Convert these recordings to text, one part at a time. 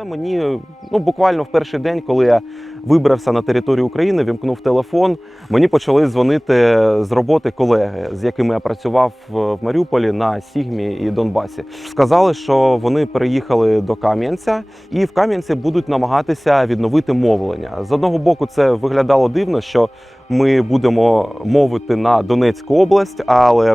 Але мені ну буквально в перший день, коли я вибрався на територію України, вімкнув телефон. Мені почали дзвонити з роботи колеги, з якими я працював в Маріуполі на Сігмі і Донбасі. Сказали, що вони переїхали до Кам'янця, і в Кам'янці будуть намагатися відновити мовлення. З одного боку, це виглядало дивно, що ми будемо мовити на Донецьку область, але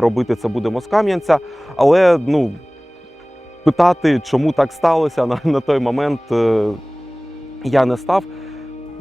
робити це будемо з Кам'янця. Але ну питати, чому так сталося на, на той момент, е, я не став.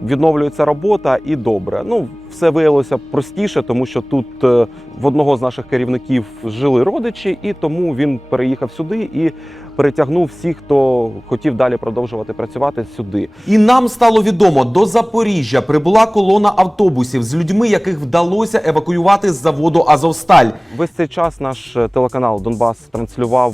Відновлюється робота і добре. Ну, все виявилося простіше, тому що тут е, в одного з наших керівників жили родичі, і тому він переїхав сюди і перетягнув всіх, хто хотів далі продовжувати працювати сюди. І нам стало відомо, до Запоріжжя прибула колона автобусів з людьми, яких вдалося евакуювати з заводу Азовсталь. Весь цей час наш е, телеканал Донбас транслював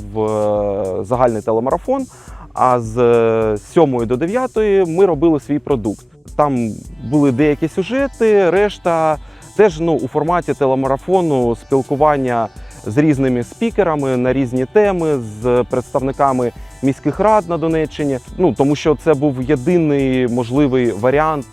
е, загальний телемарафон. А з е, 7 до 9 ми робили свій продукт. Там були деякі сюжети, решта теж ну, у форматі телемарафону спілкування з різними спікерами на різні теми, з представниками міських рад на Донеччині. Ну тому що це був єдиний можливий варіант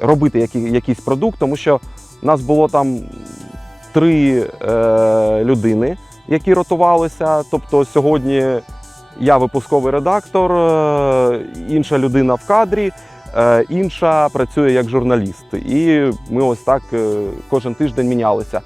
робити які, якийсь продукт, тому що нас було там три е, людини, які ротувалися. Тобто сьогодні я випусковий редактор, е, інша людина в кадрі, інша працює як журналіст. І ми ось так е, кожен тиждень мінялися.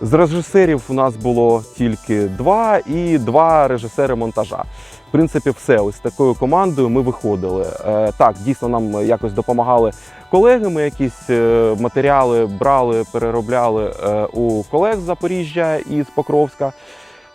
З режисерів у нас було тільки два і два режисери монтажа. В принципі, все ось такою командою ми виходили. Е, Так, дійсно нам якось допомагали колеги. Ми якісь е, матеріали брали, переробляли е, у колег з Запоріжжя і з Покровська.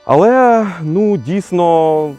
Але ну дійсно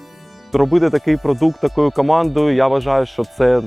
робити такий продукт такою командою, я вважаю, що це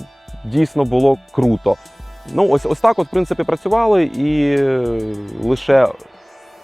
дійсно було круто. Ну, ось ось так, от, в принципі, працювали, і е, лише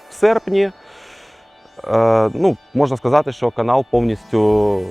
в серпні, е, ну, можна сказати, що канал повністю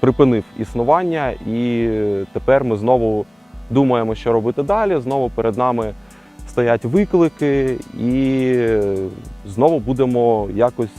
припинив існування, і тепер ми знову думаємо, що робити далі. Знову перед нами стоять виклики, і знову будемо якось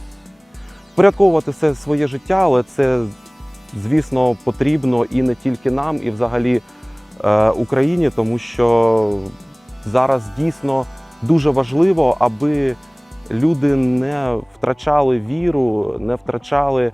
впорядковувати все своє життя, але це, звісно, потрібно і не тільки нам, і взагалі е, Україні, тому що зараз дійсно дуже важливо, аби люди не втрачали віру, не втрачали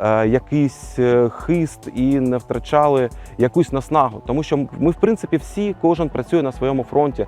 е, якийсь е, хист і не втрачали якусь наснагу. Тому що ми, в принципі, всі, кожен працює на своєму фронті.